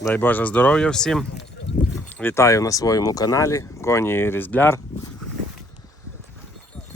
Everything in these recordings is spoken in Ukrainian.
Дай Боже здоров'я всім. Вітаю на своєму каналі Коні і Різбляр.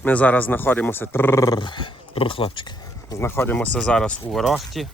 Ми зараз знаходимося. Трррр, трррр, хлопчики. Знаходимося зараз у Ворохті.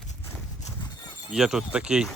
Є тут такий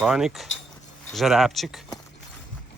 коник, жеребчик.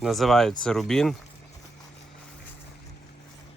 Називається Рубін.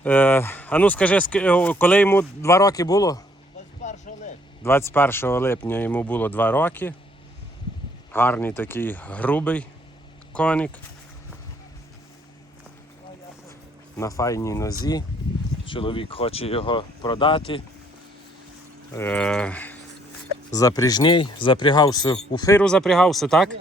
Е, а ну скажи, е, коли йому два роки було? 21 липня. 21 липня йому було 2 роки. Гарний такий грубий коник. На файній нозі. Чоловік хоче його продати. Е, запряжний. Запрягався. У фиру запрягався, так?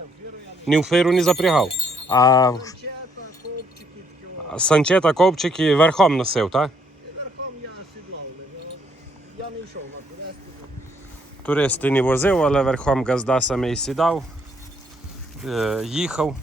Ні у фиру не запрягав. А санчета ковчики верхом носив, так? Верхом я сідлав. не- Я не йшов на турести. Туристи не возив, але верхом газда самий сідав, е, їхав.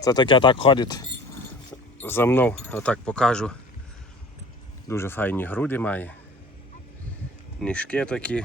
Це таке так ходить за мною, отак покажу. Дуже файні груди має. Ніжки такі.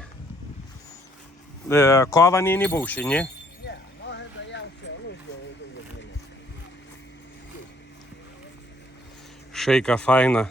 Е, кований не був ще, ні? Ну, файна.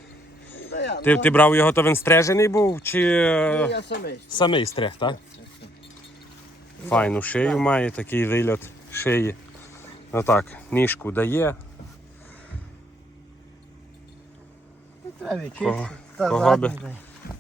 Ти, ти брав його, то він стрижений був чи е, Я самий. самий стриг, так? Файну шию має, такий вигляд шиї. Отак, ніжку дає. Кого- кого би?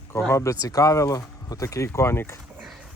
Кого би цікавило, отакий коник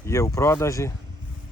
є в продажі.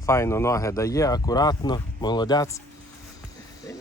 Файно ноги дає, акуратно, молодець.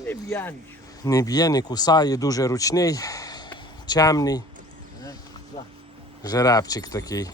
Не б'є нічого. Не б'є, не кусає, дуже ручний, чемний. Жеребчик такий.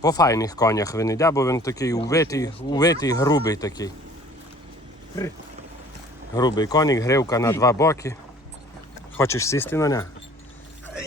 По файних конях він йде, бо він такий увитий, увитий, грубий такий. Грубий конік, гривка на два боки. Хочеш сісти на нього?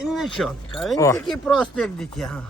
Він нічого. Він О. такий простий, як дитя.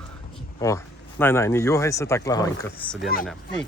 О, най-най, не югайся, так легонько собі на ньому.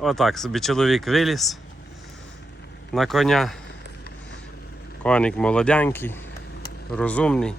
Отак собі чоловік виліз на коня. Коник молоденький, розумний.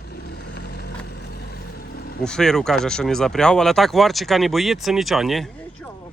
У фиру каже, що не запрягав, але так ворчика не боїться нічого, ні? Нічого.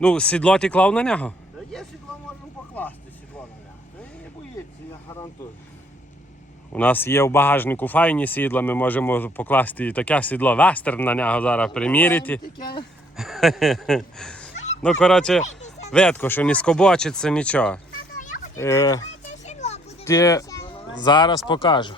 Ну, сідло ти клав на нього. Та Є сідло, можна покласти сідло на нього. Та не боїться, я гарантую. У нас є в багажнику файні сідла, ми можемо покласти і таке сідло вестерн на нього зараз приміряти. Ну, коротше, видко, що не скобочиться нічого. Е, ти зараз покажу.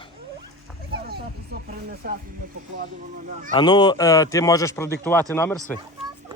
Зараз я все принесати, ми покладемо на нього. А ну, е, ти можеш продиктувати номер свій?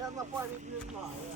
Я на пам'ять.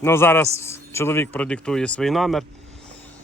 Ну, зараз чоловік продиктує свій номер.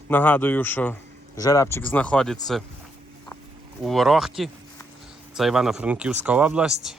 Нагадую, що жеребчик знаходиться у Ворохті. Це Івано-Франківська область.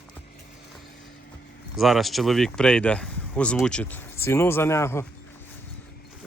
Зараз чоловік прийде, озвучить ціну за нього.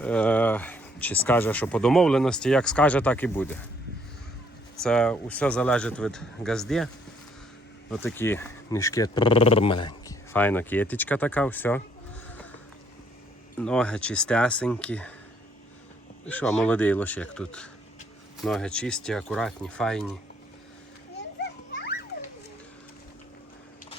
Е, чи скаже, що по домовленості, як скаже, так і буде. Це усе залежить від газді. Отакі мішки маленькі. Файна кітечка така, все. Ноги чистесенькі. І що, молодий лошик тут. Ноги чисті, акуратні, файні.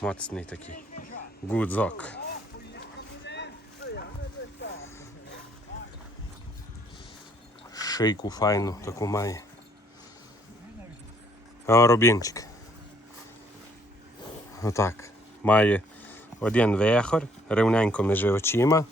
Моцний такий. Гудзок. Шийку файну таку має. О, Рубінчик. Отак. Має один вехор, рівненько між очима.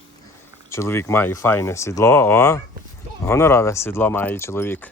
Чоловік має файне сідло, о! Гонорове сідло має чоловік.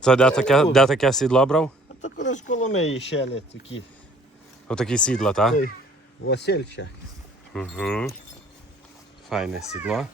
Це де таке, де таке сідло брав? А то коли з Коломиї ще не такі. Отакі сідла, так? Той Васильчак. Угу. Файне сідло.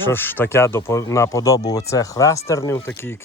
Що ж таке до, по- на подобу оцих вестернів такі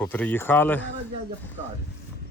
поприїхали. Зараз дядя покаже.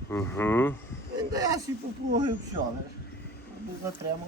Угу. Він дає сі попруги все, не затримав.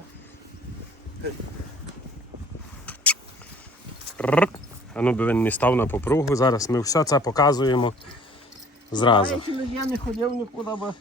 А ну би він не став на попругу. Зараз ми все це показуємо зразу. Я не ходив нікуди, бо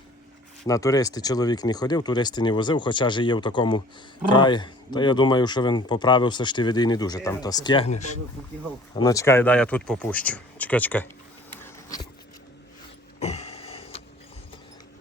На туристи чоловік не ходив, туристи не возив, хоча ж є в такому краї. Та я думаю, що він поправився, що ти веди не дуже там то скигнеш. покігав. А ну чекай, дай я тут попущу. Чекай, чекай.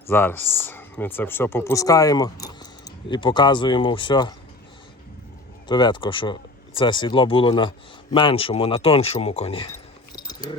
Зараз. Ми це все попускаємо і показуємо все. То що це сідло було на меншому, на тоншому коні.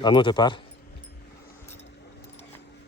А ну тепер.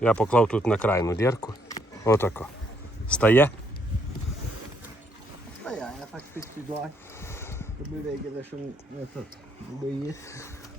Я поклав тут на крайну дірку. Отако. Стає. Та я, так тут.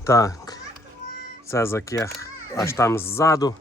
Так. Це заких аж там ззаду.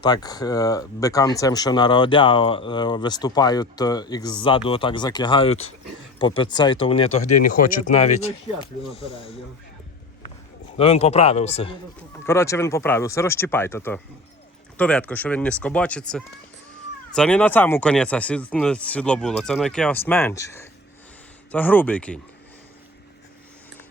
Так е, що на радіо е, виступають, то їх ззаду отак закигають по пецей, то вони тоді не хочуть навіть. Ну він поправився. Коротше, він поправився. Розчіпайте то. То ветко, що він не скобочиться. Це не на цьому коні сідло було, це на якихось менших. Це грубий кінь.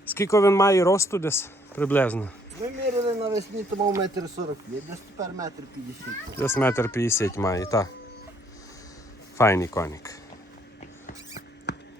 Скільки він має росту десь приблизно? Ми міряли навесні, тому метр сорок п'ять, десь тепер метр п'ятдесят. Десь метр п'ятдесят має, так. Файний коник.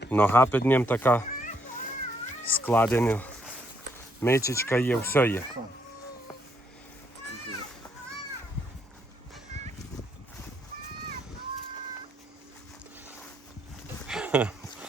Нога під ним така складена. Мичечка є, все є.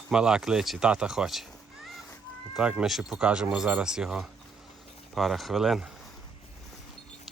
Мала кличе, тата хоче. Так, ми ще покажемо зараз його пара хвилин.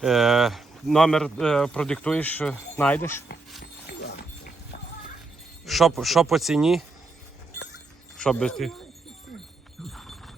Е, номер е, продиктуєш, е, знайдеш? Що, по- що по ціні? Що би ти?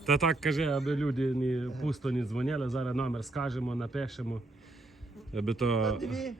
Та так кажи, аби люди не пусто не дзвонили. Зараз номер скажемо, напишемо. Аби то Дві.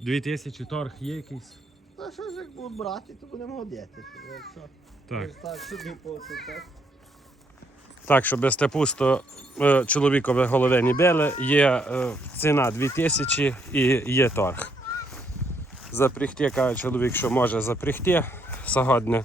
дві тисячі торг є якийсь. Та що ж як будуть брати, то будемо. Якщо Так. так собі посипати. Так, щоб без те пусто е, чоловікові голови не били, є е, ціна 2000 і є торг. Запрягти, каже чоловік, що може запрягти. Сьогодні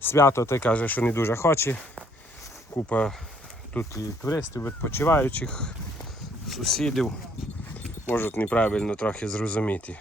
свято, ти каже, що не дуже хоче. Купа тут і туристів, відпочиваючих, сусідів. Можуть неправильно трохи зрозуміти.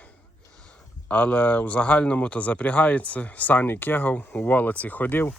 Але у загальному то запрягається. Сані кегав, у волоці ходив.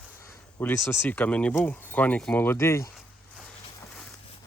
У лісосіками не був, коник молодий.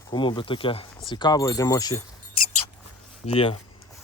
Кому би таке цікаво, йдемо ще є.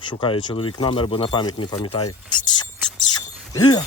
Шукає чоловік номер, бо на пам'ять не пам'ятає. Є!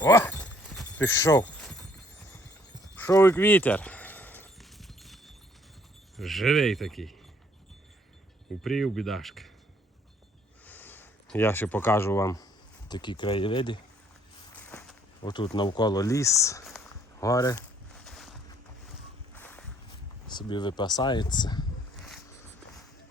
О! Пішов. Пішов як вітер. Живий такий. Упрів бідашка. Я ще покажу вам такі краєвиди. Отут навколо ліс, гори. Собі випасається.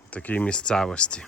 В такій місцевості.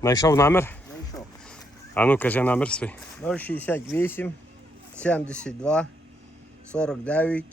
Знайшов номер? Знайшов. А ну кажи номер свій. 068 72 49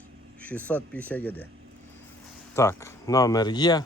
651. Так, номер є.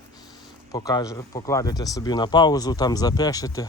Покаже, покладете собі на паузу, там запишете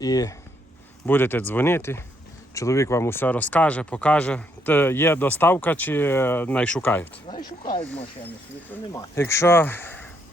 і будете дзвонити. Чоловік вам усе розкаже, покаже. Те є доставка чи е, найшукають. Знай, шукають машину, світу нема. Якщо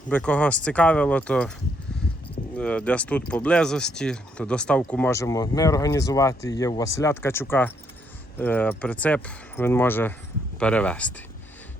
би когось цікавило, то е, десь тут поблизості, то доставку можемо ми організувати. Є у Василя Ткачука е, прицеп, він може перевезти.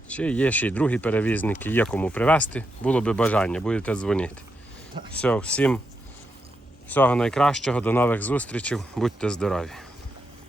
Чи є ще й другі перевізники, є кому привезти, було би бажання, будете дзвонити. Все, всім всього найкращого, до нових зустрічей, будьте здорові.